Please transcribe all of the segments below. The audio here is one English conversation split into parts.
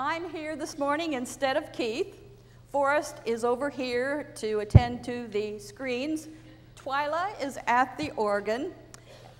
I'm here this morning instead of Keith. Forrest is over here to attend to the screens. Twyla is at the organ.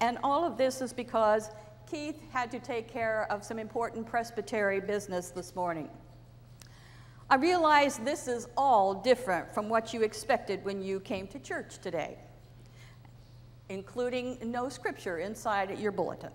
And all of this is because Keith had to take care of some important presbytery business this morning. I realize this is all different from what you expected when you came to church today, including no scripture inside your bulletin.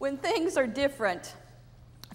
When things are different,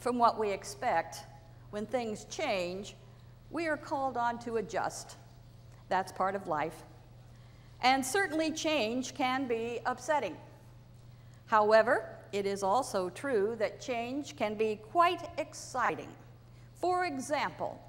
from what we expect, when things change, we are called on to adjust. That's part of life. And certainly, change can be upsetting. However, it is also true that change can be quite exciting. For example,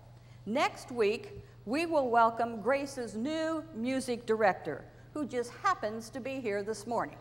next week we will welcome Grace's new music director, who just happens to be here this morning.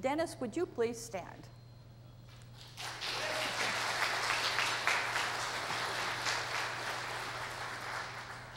Dennis, would you please stand?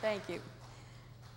Thank you.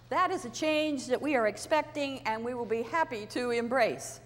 That is a change that we are expecting and we will be happy to embrace.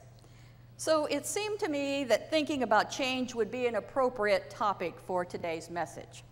So it seemed to me that thinking about change would be an appropriate topic for today's message.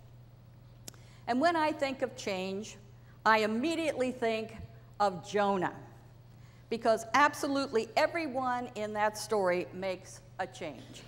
And when I think of change, I immediately think of Jonah, because absolutely everyone in that story makes a change.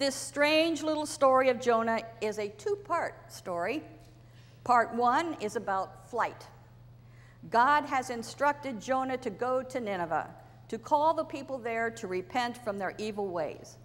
This strange little story of Jonah is a two part story Part one is about flight. God has instructed Jonah to go to Nineveh, to call the people there to repent from their evil ways.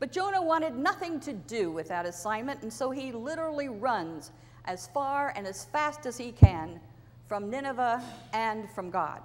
But Jonah wanted nothing to do with that assignment, and so he literally runs as far and as fast as he can from Nineveh and from God.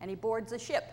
And he boards a ship.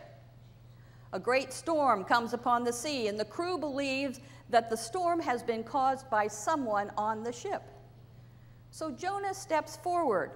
A great storm comes upon the sea, and the crew believes that the storm has been caused by someone on the ship. So Jonah steps forward,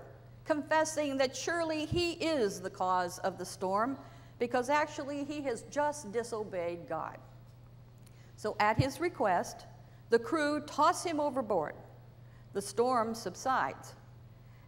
confessing that surely he is the cause of the storm, because actually he has just disobeyed God. So at his request, the crew toss him overboard. The storm subsides,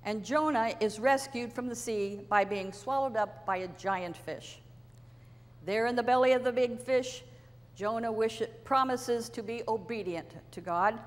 and Jonah is rescued from the sea by being swallowed up by a giant fish. There in the belly of the big fish, Jonah promises to be obedient to God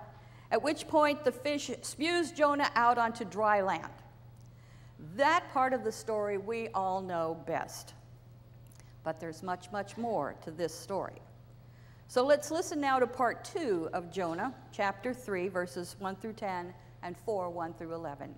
at which point the fish spews Jonah out onto dry land. That part of the story we all know best. But there's much, much more to this story. So let's listen now to part two of Jonah, chapter 3, verses 1 through 10 and 4, 1 through 11.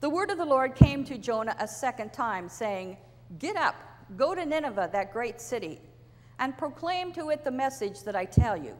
The word of the Lord came to Jonah a second time, saying, Get up, go to Nineveh, that great city, and proclaim to it the message that I tell you.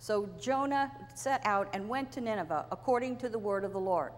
So Jonah set out and went to Nineveh according to the word of the Lord.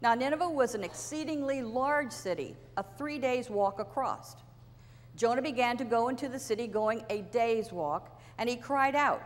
Now, Nineveh was an exceedingly large city, a three days' walk across. Jonah began to go into the city, going a day's walk, and he cried out,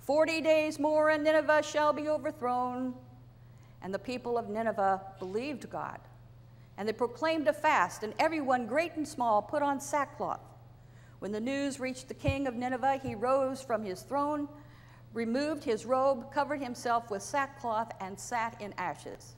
Forty days more, and Nineveh shall be overthrown. And the people of Nineveh believed God. And they proclaimed a fast, and everyone, great and small, put on sackcloth. When the news reached the king of Nineveh, he rose from his throne removed his robe, covered himself with sackcloth, and sat in ashes.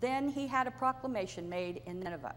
Then he had a proclamation made in Nineveh.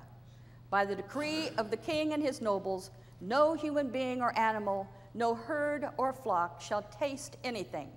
By the decree of the king and his nobles, no human being or animal, no herd or flock shall taste anything.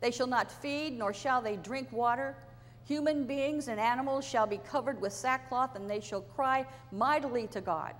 They shall not feed, nor shall they drink water. Human beings and animals shall be covered with sackcloth, and they shall cry mightily to God.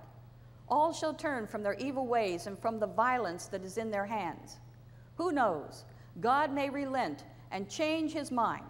All shall turn from their evil ways and from the violence that is in their hands. Who knows? God may relent and change his mind.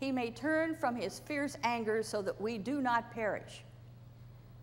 He may turn from his fierce anger so that we do not perish.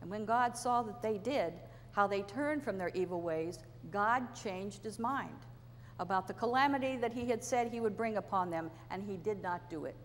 And when God saw that they did, how they turned from their evil ways, God changed his mind about the calamity that he had said he would bring upon them, and he did not do it.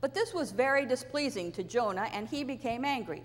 But this was very displeasing to Jonah, and he became angry.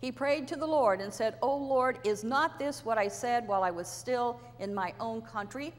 He prayed to the Lord and said, O Lord, is not this what I said while I was still in my own country?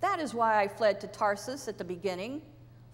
That is why I fled to Tarshish at the beginning,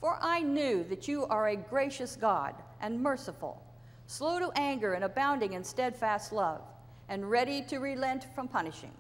for I knew that you are a gracious God and merciful, slow to anger and abounding in steadfast love, and ready to relent from punishing.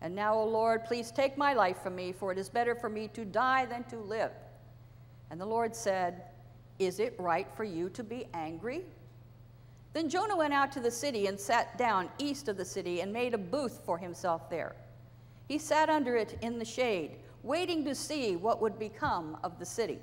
And now, O Lord, please take my life from me, for it is better for me to die than to live. And the Lord said, Is it right for you to be angry? Then Jonah went out to the city and sat down east of the city and made a booth for himself there. He sat under it in the shade waiting to see what would become of the city.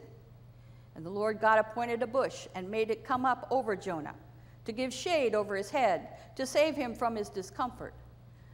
And the Lord God appointed a bush and made it come up over Jonah to give shade over his head, to save him from his discomfort.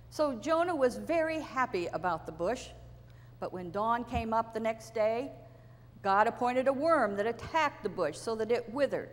So Jonah was very happy about the bush. But when dawn came up the next day, God appointed a worm that attacked the bush so that it withered.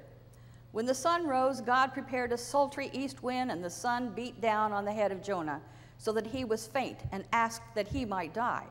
When the sun rose, God prepared a sultry east wind, and the sun beat down on the head of Jonah so that he was faint and asked that he might die.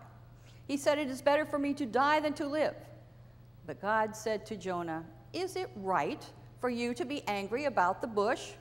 He said, It is better for me to die than to live. But God said to Jonah, Is it right for you to be angry about the bush?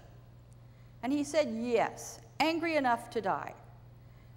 And he said, Yes, angry enough to die.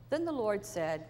Then the Lord said,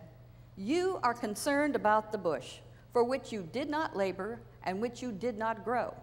You are concerned about the bush, for which you did not labor and which you did not grow.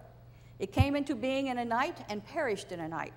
It came into being in a night and perished in a night.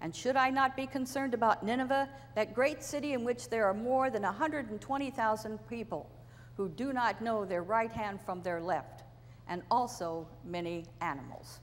And should I not be concerned about Nineveh, that great city in which there are more than 120,000 people who do not know their right hand from their left, and also many animals?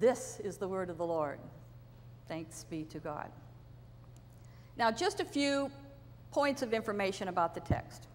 This is the word of the Lord. Thanks be to God. Now, just a few points of information about the text.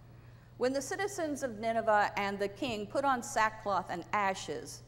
When the citizens of Nineveh and the king put on sackcloth and ashes,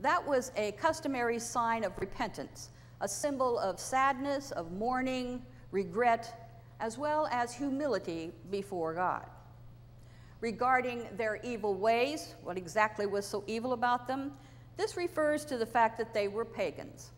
that was a customary sign of repentance, a symbol of sadness, of mourning, regret, as well as humility before God. Regarding their evil ways, what exactly was so evil about them, this refers to the fact that they were pagans,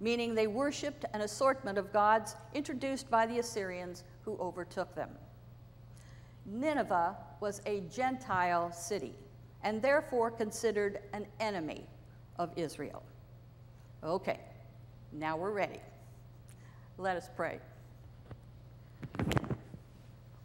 meaning they worshiped an assortment of gods introduced by the Assyrians who overtook them. Nineveh was a Gentile city and therefore considered an enemy of Israel. Okay, now we're ready. Let us pray.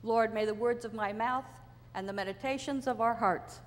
Lord, may the words of my mouth and the meditations of our hearts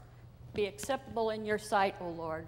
be acceptable in your sight, O Lord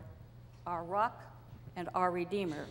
our rock, and our Redeemer.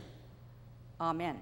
Amen.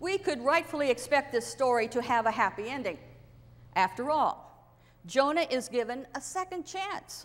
We could rightfully expect this story to have a happy ending. After all, Jonah is given a second chance.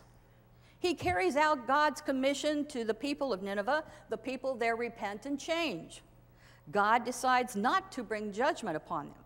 He carries out God's commission to the people of Nineveh. The people there repent and change. God decides not to bring judgment upon them.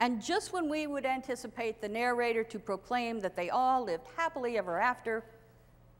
And just when we would anticipate the narrator to proclaim that they all lived happily ever after,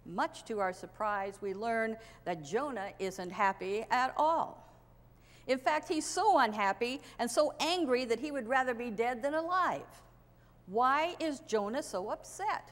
much to our surprise, we learn that Jonah isn't happy at all. In fact, he's so unhappy and so angry that he would rather be dead than alive. Why is Jonah so upset?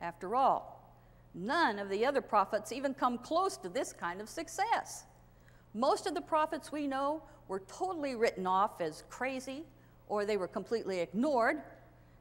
After all, none of the other prophets even come close to this kind of success. Most of the prophets we know were totally written off as crazy or they were completely ignored.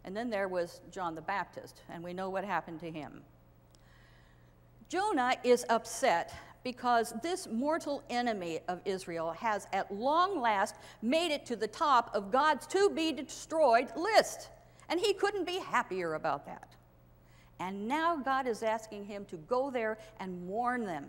And then there was John the Baptist, and we know what happened to him. Jonah is upset because this mortal enemy of Israel has at long last made it to the top of God's to be destroyed list. And he couldn't be happier about that. And now God is asking him to go there and warn them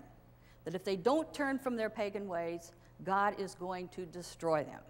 that if they don't turn from their pagan ways, God is going to destroy them.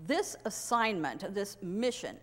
This assignment, this mission,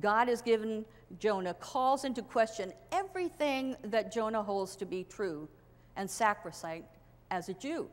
God has given Jonah calls into question everything that Jonah holds to be true and sacrosanct as a Jew.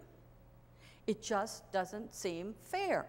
It just doesn't seem fair.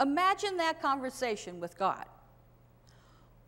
Imagine that conversation with God.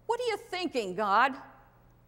What are you thinking, God?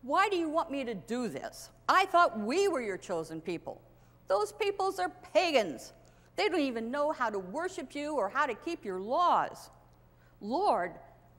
Why do you want me to do this? I thought we were your chosen people. Those peoples are pagans. They don't even know how to worship you or how to keep your laws. Lord,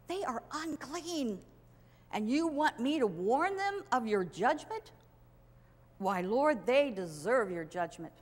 they are unclean and you want me to warn them of your judgment? Why, Lord, they deserve your judgment.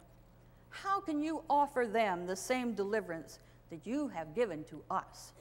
How can you offer them the same deliverance that you have given to us?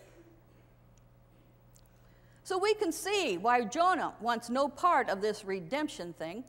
So we can see why Jonah wants no part of this redemption thing.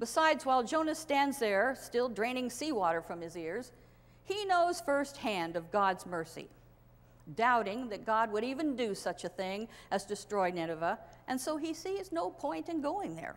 Besides, while Jonah stands there, still draining seawater from his ears, he knows firsthand of God's mercy doubting that God would even do such a thing as destroy Nineveh, and so he sees no point in going there.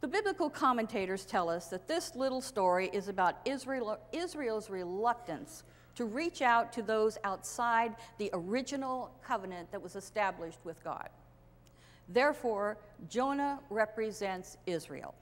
The biblical commentators tell us that this little story is about Israel, Israel's reluctance to reach out to those outside the original covenant that was established with God. Therefore, Jonah represents Israel.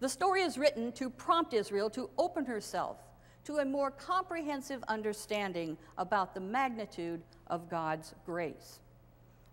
The story is written to prompt Israel to open herself to a more comprehensive understanding about the magnitude of God's grace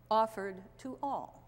offered to all.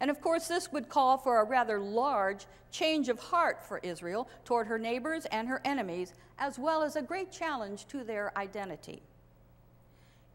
And of course, this would call for a rather large change of heart for Israel toward her neighbors and her enemies, as well as a great challenge to their identity.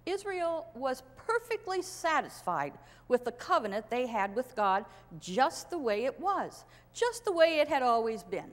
Israel was perfectly satisfied with the covenant they had with God just the way it was, just the way it had always been.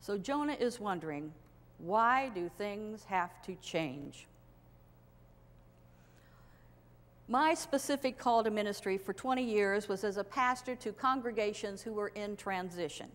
So Jonah is wondering why do things have to change? My specific call to ministry for 20 years was as a pastor to congregations who were in transition.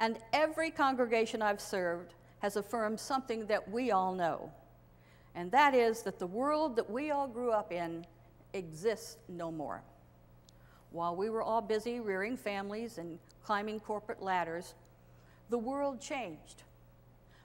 And every congregation I've served has affirmed something that we all know, and that is that the world that we all grew up in exists no more. While we were all busy rearing families and climbing corporate ladders, the world changed.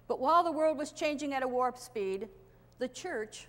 But while the world was changing at a warp speed, the church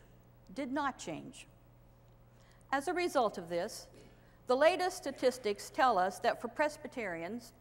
did not change. As a result of this, the latest statistics tell us that for Presbyterians,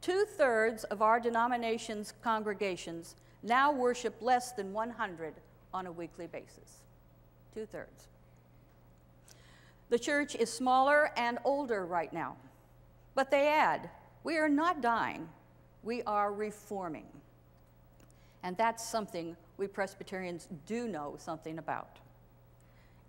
two thirds of our denomination's congregations now worship less than 100 on a weekly basis. Two thirds. The church is smaller and older right now, but they add, we are not dying, we are reforming. And that's something we Presbyterians do know something about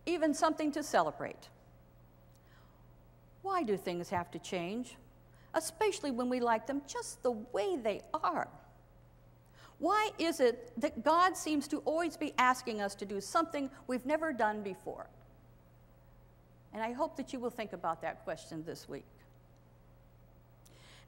even something to celebrate. Why do things have to change, especially when we like them just the way they are? Why is it that God seems to always be asking us to do something we've never done before? And I hope that you will think about that question this week.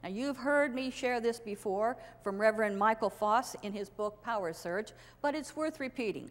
Now, you've heard me share this before from Reverend Michael Foss in his book Power Surge, but it's worth repeating.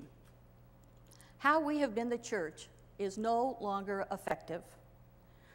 How we have been the church is no longer effective.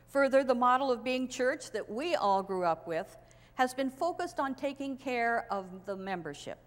Further, the model of being church that we all grew up with has been focused on taking care of the membership.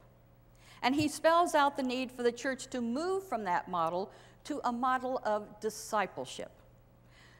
And he spells out the need for the church to move from that model to a model of discipleship.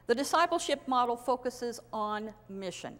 The discipleship model focuses on mission.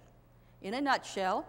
In a nutshell,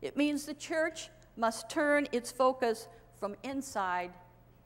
it means the church must turn its focus from inside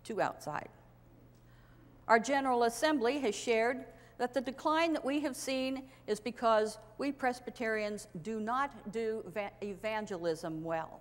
to outside. Our General Assembly has shared that the decline that we have seen is because we Presbyterians do not do evangelism well.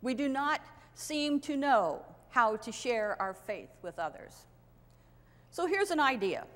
We do not seem to know how to share our faith with others. So here's an idea.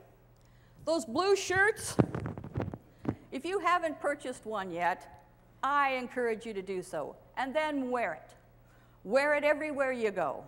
Those blue shirts, if you haven't purchased one yet, I encourage you to do so. And then wear it. Wear it everywhere you go.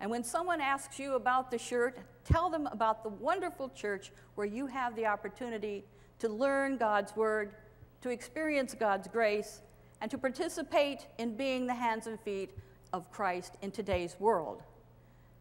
And when someone asks you about the shirt, tell them about the wonderful church where you have the opportunity to learn God's word, to experience God's grace, and to participate in being the hands and feet of Christ in today's world.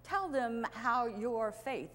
Tell them how your faith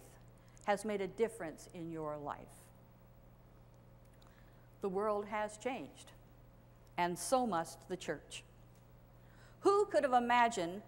has made a difference in your life. The world has changed, and so must the church. Who could have imagined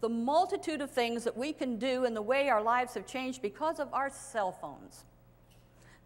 the multitude of things that we can do and the way our lives have changed because of our cell phones.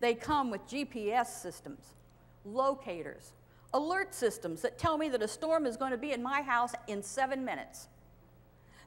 They come with GPS systems, locators, alert systems that tell me that a storm is going to be in my house in seven minutes.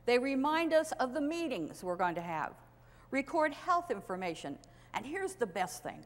They remind us of the meetings we're going to have, record health information, and here's the best thing.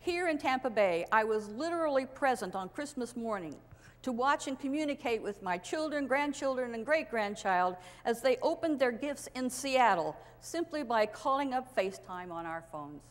Here in Tampa Bay, I was literally present on Christmas morning to watch and communicate with my children, grandchildren, and great grandchild as they opened their gifts in Seattle simply by calling up FaceTime on our phones.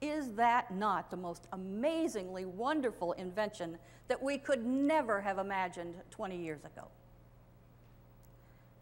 Is that not the most amazingly wonderful invention that we could never have imagined 20 years ago?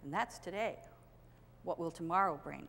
And that's today. What will tomorrow bring?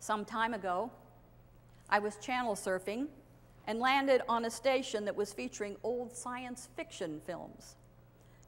Some time ago, I was channel surfing and landed on a station that was featuring old science fiction films.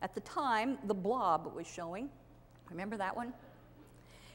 At the time, The Blob was showing. Remember that one?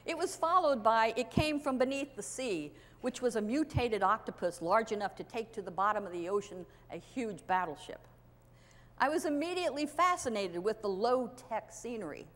It was followed by It Came From Beneath the Sea, which was a mutated octopus large enough to take to the bottom of the ocean a huge battleship. I was immediately fascinated with the low tech scenery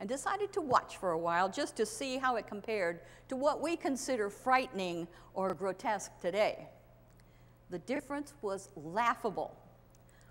and decided to watch for a while just to see how it compared to what we consider frightening or grotesque today. The difference was laughable.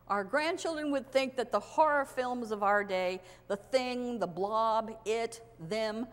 Our grandchildren would think that the horror films of our day, The Thing, The Blob, It, Them,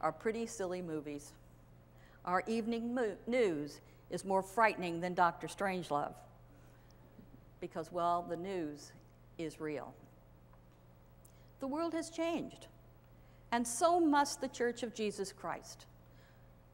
are pretty silly movies. Our evening mo- news is more frightening than Dr. Strangelove because, well, the news is real. The world has changed, and so must the Church of Jesus Christ.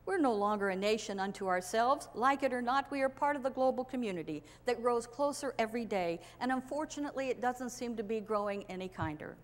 We're no longer a nation unto ourselves. Like it or not, we are part of the global community that grows closer every day, and unfortunately, it doesn't seem to be growing any kinder.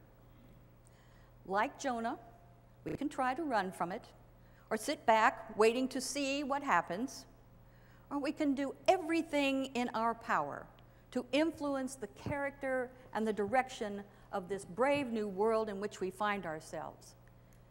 Like Jonah, we can try to run from it, or sit back waiting to see what happens, or we can do everything in our power to influence the character and the direction of this brave new world in which we find ourselves,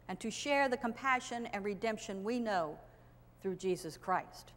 and to share the compassion and redemption we know through Jesus Christ.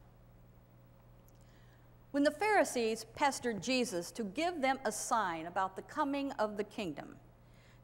When the Pharisees pestered Jesus to give them a sign about the coming of the kingdom,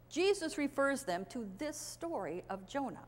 Jesus refers them to this story of Jonah.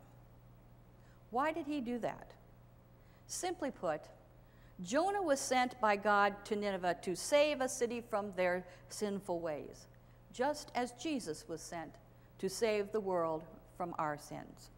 Why did he do that? Simply put, Jonah was sent by God to Nineveh to save a city from their sinful ways, just as Jesus was sent to save the world from our sins.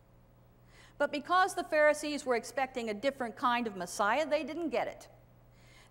But because the Pharisees were expecting a different kind of Messiah, they didn't get it.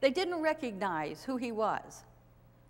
They didn't recognize who he was.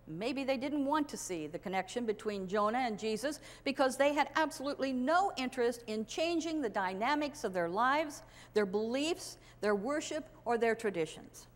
Maybe they didn't want to see the connection between Jonah and Jesus because they had absolutely no interest in changing the dynamics of their lives, their beliefs, their worship, or their traditions.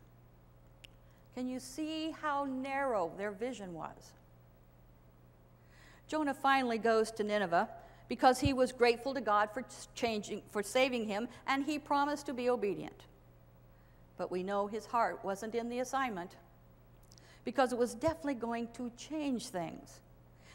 Can you see how narrow their vision was? Jonah finally goes to Nineveh because he was grateful to God for changing for saving him and he promised to be obedient. But we know his heart wasn't in the assignment because it was definitely going to change things.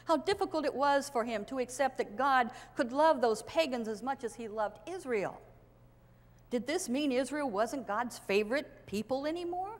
How difficult it was for him to accept that God could love those pagans as much as he loved Israel. Did this mean Israel wasn't God's favorite people anymore?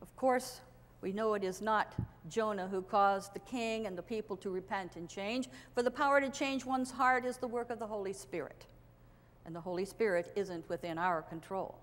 Of course, we know it is not Jonah who caused the king and the people to repent and change, for the power to change one's heart is the work of the Holy Spirit. And the Holy Spirit isn't within our control.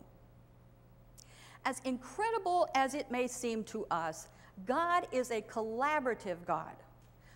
As incredible as it may seem to us, God is a collaborative God,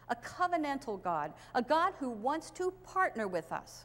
a covenantal God, a God who wants to partner with us.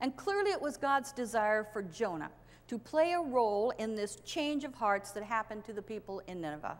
And clearly, it was God's desire for Jonah to play a role in this change of hearts that happened to the people in Nineveh.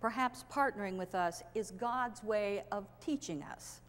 Perhaps partnering with us is God's way of teaching us.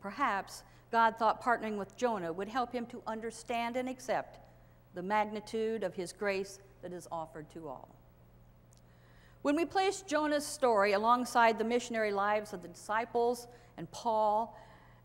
Perhaps God thought partnering with Jonah would help him to understand and accept the magnitude of his grace that is offered to all. When we place Jonah's story alongside the missionary lives of the disciples and Paul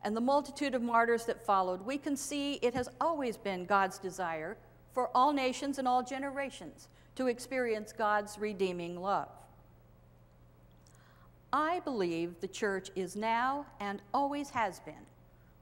and the multitude of martyrs that followed, we can see it has always been God's desire for all nations and all generations to experience God's redeeming love. I believe the church is now and always has been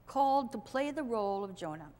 called to play the role of Jonah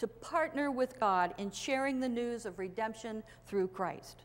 to partner with God in sharing the news of redemption through Christ.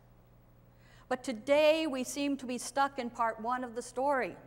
But today we seem to be stuck in part one of the story.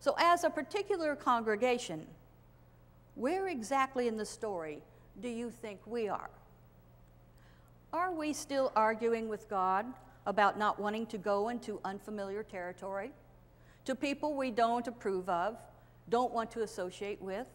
So, as a particular congregation, where exactly in the story do you think we are? Are we still arguing with God about not wanting to go into unfamiliar territory, to people we don't approve of, don't want to associate with?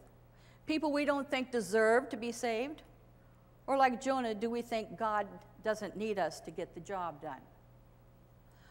People we don't think deserve to be saved? Or like Jonah, do we think God doesn't need us to get the job done?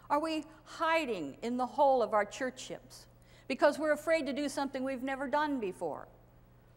Are we hiding in the hole of our churchships because we're afraid to do something we've never done before?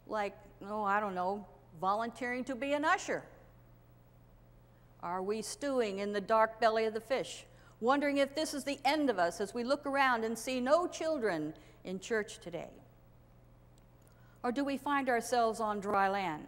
Like, oh, I don't know, volunteering to be an usher? Are we stewing in the dark belly of the fish, wondering if this is the end of us as we look around and see no children in church today? Or do we find ourselves on dry land,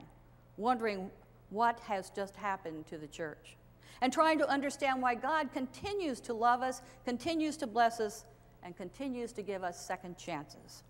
wondering what has just happened to the church? And trying to understand why God continues to love us, continues to bless us, and continues to give us second chances.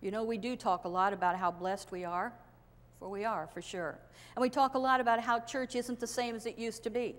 You know, we do talk a lot about how blessed we are, for we are, for sure. And we talk a lot about how church isn't the same as it used to be.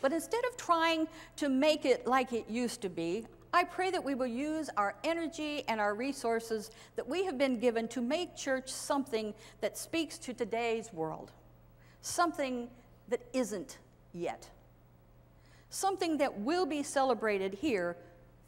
But instead of trying to make it like it used to be, I pray that we will use our energy and our resources that we have been given to make church something that speaks to today's world, something that isn't yet, something that will be celebrated here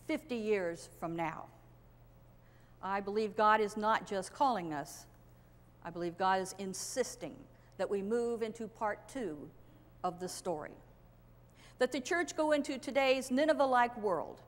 50 years from now. I believe God is not just calling us, I believe God is insisting that we move into part two of the story. That the church go into today's Nineveh like world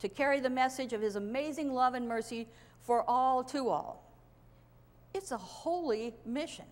to carry the message of his amazing love and mercy for all to all. It's a holy mission.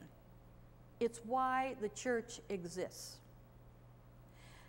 It's why the church exists.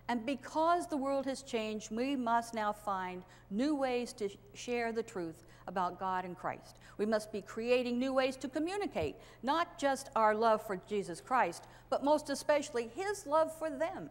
And because the world has changed, we must now find new ways to share the truth about God and Christ. We must be creating new ways to communicate, not just our love for Jesus Christ, but most especially His love for them.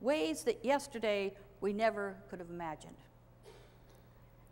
Ways that yesterday we never could have imagined.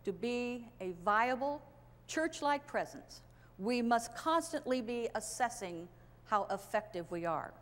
To be a viable, church like presence, we must constantly be assessing how effective we are.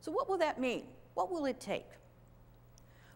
So, what will that mean? What will it take?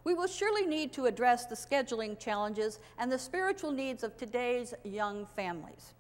We will surely need to address the scheduling challenges and the spiritual needs of today's young families.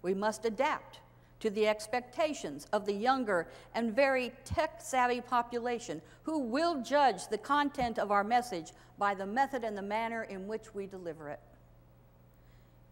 We must adapt to the expectations of the younger and very tech savvy population who will judge the content of our message by the method and the manner in which we deliver it.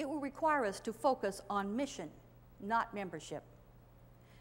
It will require us to focus on mission, not membership.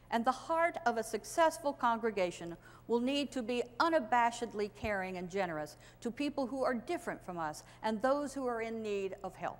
And the heart of a successful congregation will need to be unabashedly caring and generous to people who are different from us and those who are in need of help.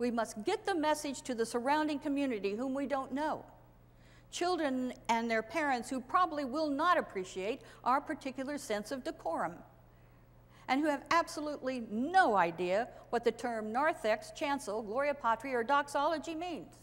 We must get the message to the surrounding community whom we don't know. Children and their parents who probably will not appreciate our particular sense of decorum and who have absolutely no idea what the term narthex, chancel, gloria patri, or doxology means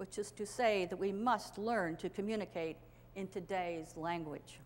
which is to say that we must learn to communicate in today's language.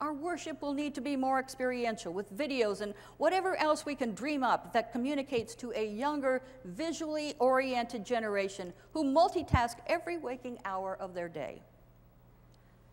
Our worship will need to be more experiential with videos and whatever else we can dream up that communicates to a younger, visually oriented generation who multitask every waking hour of their day.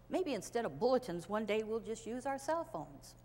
Maybe instead of bulletins, one day we'll just use our cell phones.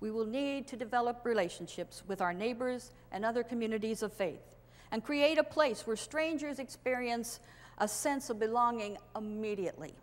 We will need to develop relationships with our neighbors and other communities of faith and create a place where strangers experience a sense of belonging immediately.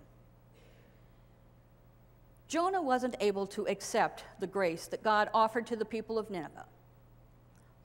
Jonah wasn't able to accept the grace that God offered to the people of Nineveh,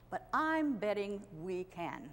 but I'm betting we can.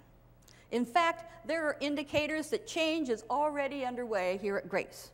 In fact, there are indicators that change is already underway here at Grace.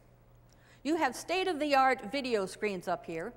You have state of the art video screens up here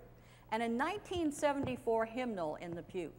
and a 1974 hymnal in the pew.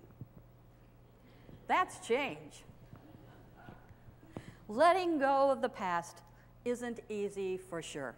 That's change. Letting go of the past isn't easy for sure,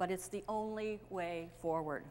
but it's the only way forward.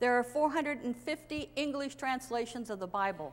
There are 450 English translations of the Bible,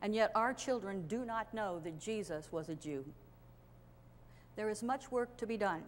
and yet our children do not know that Jesus was a Jew. There is much work to be done.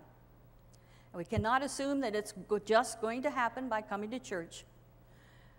And we cannot assume that it's just going to happen by coming to church.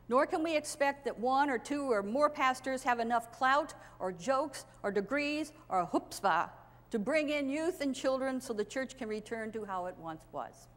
Nor can we expect that one or two or more pastors have enough clout or jokes or degrees or chutzpah to bring in youth and children so the church can return to how it once was.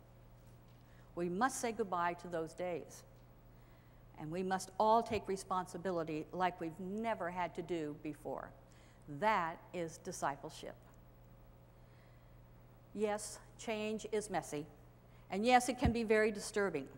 We must say goodbye to those days. And we must all take responsibility like we've never had to do before. That is discipleship. Yes, change is messy. And yes, it can be very disturbing.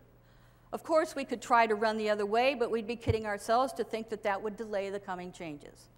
Of course, we could try to run the other way, but we'd be kidding ourselves to think that that would delay the coming changes.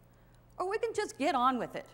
Or we can just get on with it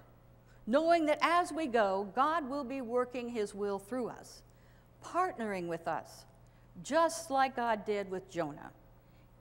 knowing that as we go, God will be working His will through us, partnering with us, just like God did with Jonah,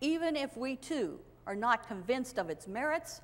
even if we too are not convinced of its merits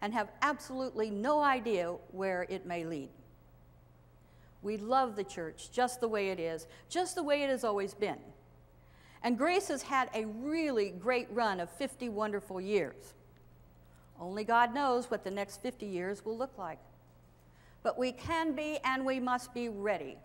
and have absolutely no idea where it may lead. We love the church just the way it is, just the way it has always been. And Grace has had a really great run of 50 wonderful years. Only God knows what the next 50 years will look like but we can be and we must be ready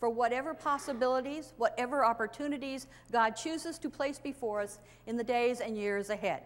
for whatever possibilities, whatever opportunities God chooses to place before us in the days and years ahead.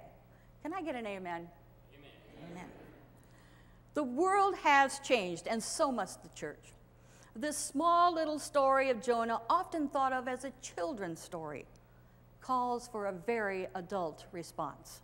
Can I get an amen? Amen. amen. The world has changed, and so must the church. This small little story of Jonah, often thought of as a children's story, calls for a very adult response.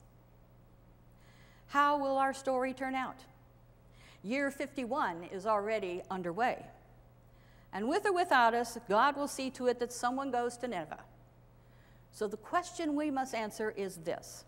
How will our story turn out? Year 51 is already underway. And with or without us, God will see to it that someone goes to Nineveh. So the question we must answer is this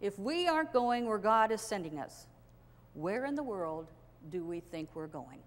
If we aren't going where God is sending us, where in the world do we think we're going?